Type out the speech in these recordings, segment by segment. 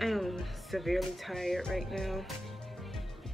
I am severely tired right now,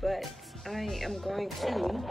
but I am going to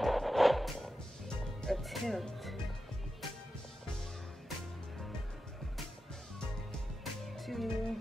attempt to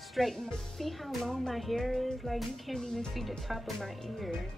straighten. See how long my hair is? Like you can't even see the top of my ear.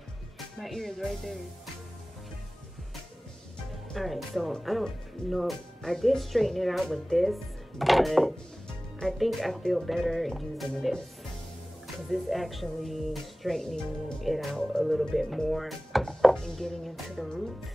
My ear is right there. All right, so I don't know. I did straighten it out with this, but I think I feel better using this because it's actually straightening it out a little bit more and getting into the roots.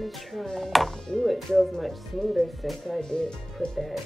To try, ooh, it feels much smoother since I did put that.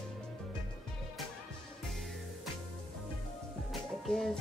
I guess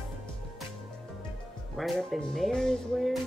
right up in there is where,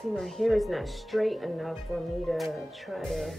see my hair is not straight enough for me to try to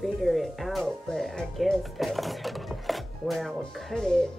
figure it out, but I guess that's where I will cut it.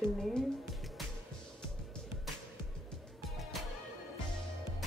There.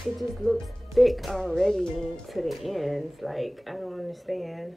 It just looks thick already to the ends. Like, I don't understand.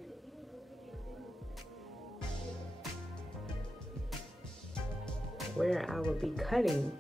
Where I would be cutting.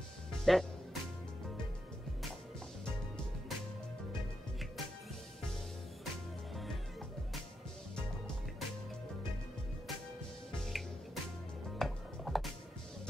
That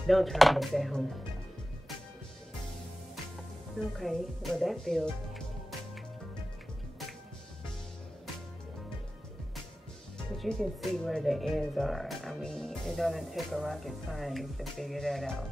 Don't try this at home. Okay, well that feels. But you can see where the ends are. I mean, it doesn't take a rocket science to figure that out.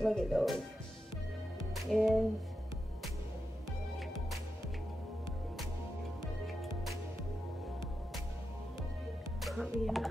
Look at those ends. Caught me in eye.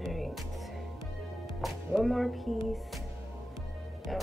Alright. One more piece. Ouch.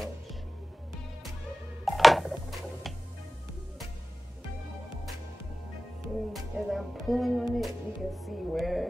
As I'm pulling on it, you can see where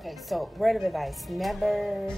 Okay, so word of advice never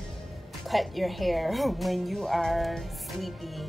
cut your hair when you are sleepy.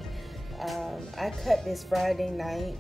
Um, I cut this Friday night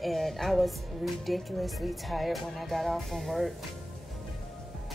and I was ridiculously tired when I got off from work.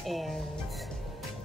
And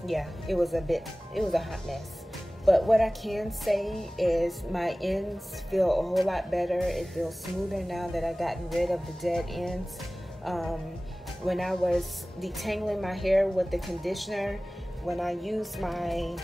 yeah, it was a bit, it was a hot mess. But what I can say is my ends feel a whole lot better. It feels smoother now that I've gotten rid of the dead ends. Um, when I was detangling my hair with the conditioner, when I used my,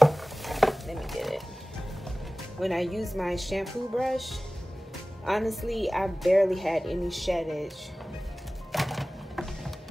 let me get it. When I used my shampoo brush, honestly, I barely had any sheddage.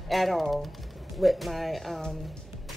at all with my um,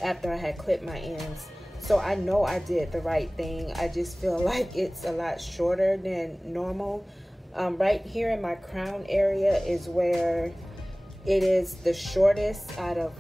after I had clipped my ends. So I know I did the right thing. I just feel like it's a lot shorter than normal. Um, right here in my crown area is where it is the shortest out of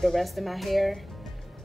the rest of my hair.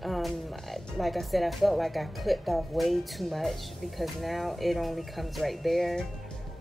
Um, like I said, I felt like I clipped off way too much because now it only comes right there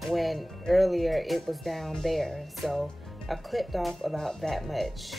when earlier it was down there. So I clipped off about that much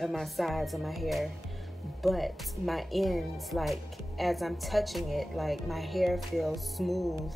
of my sides of my hair but my ends like as I'm touching it like my hair feels smooth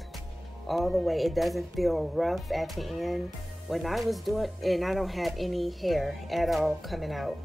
all the way it doesn't feel rough at the end when I was doing and I don't have any hair at all coming out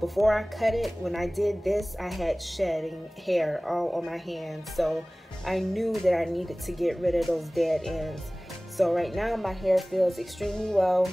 before I cut it when I did this I had shedding hair all on my hands so I knew that I needed to get rid of those dead ends so right now my hair feels extremely well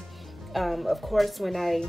um, of course when I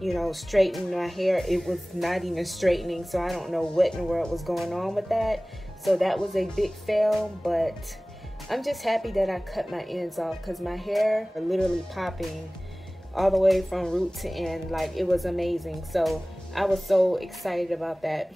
you know, straightened my hair. It was not even straightening, so I don't know what in the world was going on with that. So that was a big fail, but I'm just happy that I cut my ends off because my hair are literally popping all the way from root to end. Like it was amazing. So I was so excited about that.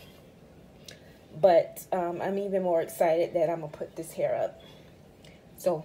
But um, I'm even more excited that I'm going to put this hair up. So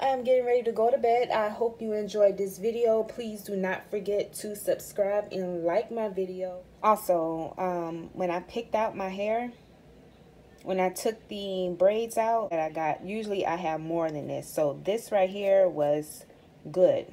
I'm getting ready to go to bed. I hope you enjoyed this video. Please do not forget to subscribe and like my video. Also, um, when I picked out my hair, when I took the braids out that I got, usually I have more than this. So this right here was good.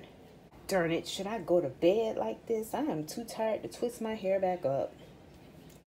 Darn it, should I go to bed like this? I am too tired to twist my hair back up.